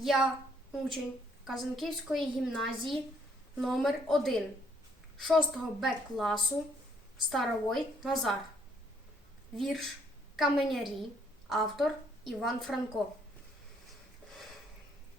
Я учень Казанківської гімназії номер 1 6 Б класу Старовой Назар. Вірш Каменярі. Автор Іван Франко.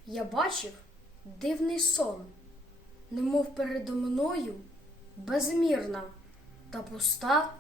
Я бачив дивний сон, немов передо мною безмірна та пуста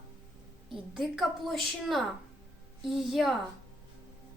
і дика площина. І я,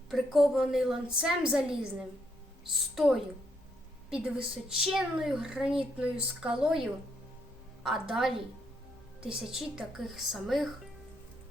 прикований ланцем залізним, стою під височенною гранітною скалою, а далі тисячі таких самих,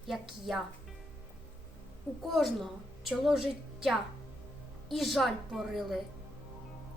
як я. У кожного чоло життя і жаль порили,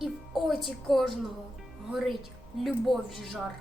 і в оці кожного горить любові жар,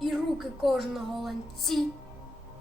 і руки кожного ланці,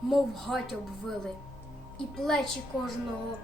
мов гать обвили, і плечі кожного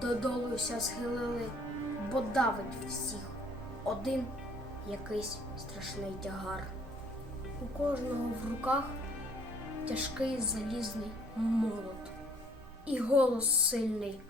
додолуся схилили, бо давить всіх один якийсь страшний тягар. У кожного в руках тяжкий залізний молот і голос сильний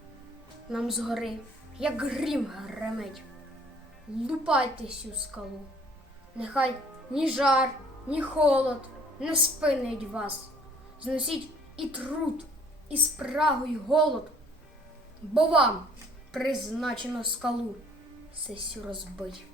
нам згори, як грім гремить. Лупайте сю скалу, нехай ні жар, ні холод не спинить вас. Зносіть і труд, і спрагу, й голод, бо вам призначено скалу сесю розбить.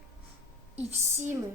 І всі ми,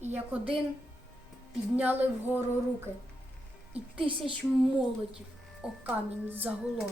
як один, підняли вгору руки, і тисяч молотів о камінь загуло,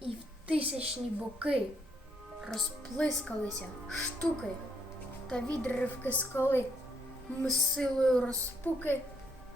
і в тисячні боки розплискалися штуки та відривки скали. Ми силою розпуки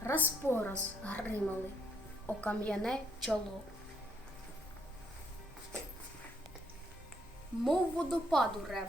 раз по раз гримали о кам'яне чоло. Мов водопаду рев,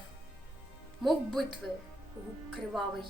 мов битви гук кривавий,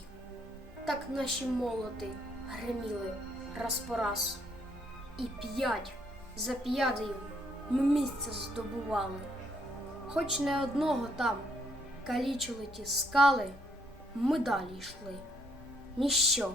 так наші молоти гриміли раз по раз, і п'ять за п'ятою ми місце здобували, хоч не одного там калічили ті скали, ми далі йшли, ніщо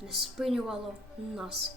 не спинювало нас.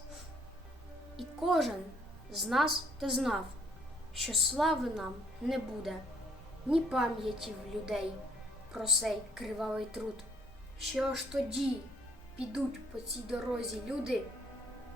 І кожен з нас те знав, що слави нам не буде, ні пам'яті в людей про сей кривавий труд, що аж тоді підуть по цій дорозі люди,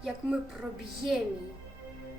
як ми проб'ємо її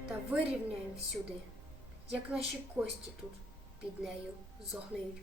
та вирівняємо всюди, як наші кості тут під нею зогниють.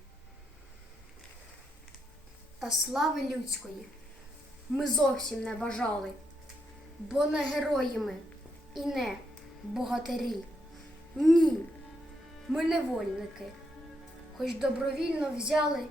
Та слави людської ми зовсім не бажали, бо не герої ми і не богатирі. Ні, ми невольники, хоч добровільно взяли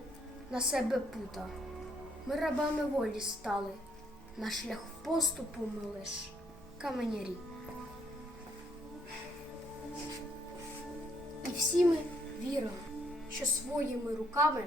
на себе пута. Ми рабами волі стали, на шлях поступу ми лиш каменярі. І всі ми віримо, що своїми руками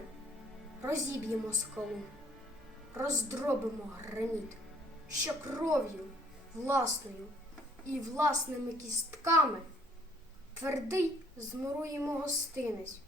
розіб'ємо скалу, роздробимо граніт, що кров'ю власною і власними кістками твердий змуруємо гостинець,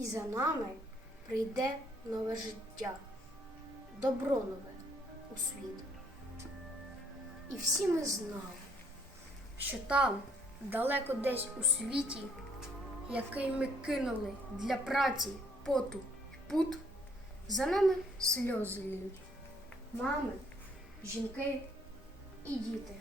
і за нами прийде нове життя, добро нове у світ. І всі ми знали, що там, далеко десь у світі, який ми кинули для праці, поту й пут, за нами сльози лють. Мами, жінки і діти.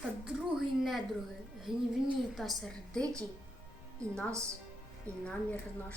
Та другі недруги, гнівні та сердиті, і нас, і намір наш,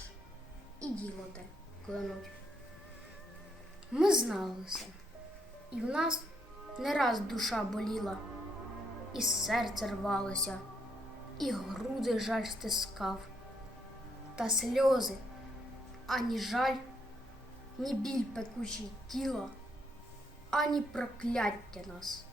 і діло те кленуть. Ми зналися, і в нас не раз душа боліла, і серце рвалося, і груди жаль стискав, та сльози, ані жаль, ні біль пекучий тіла, ані прокляття нас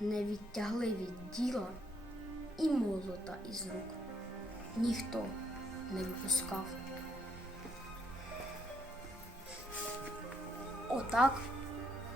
не відтягли від діла і молота із рук ніхто не випускав. Отак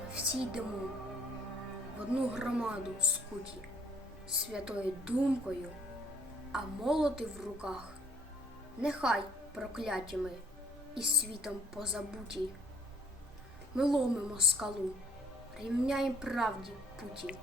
ми всі йдемо в одну громаду скуті святою думкою, а молоти в руках нехай проклятіми і світом позабуті. Ми ломимо скалу, рівняємо правді путі,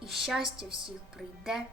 і щастя всіх прийде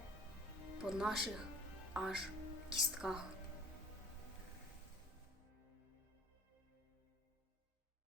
по наших аж кістках.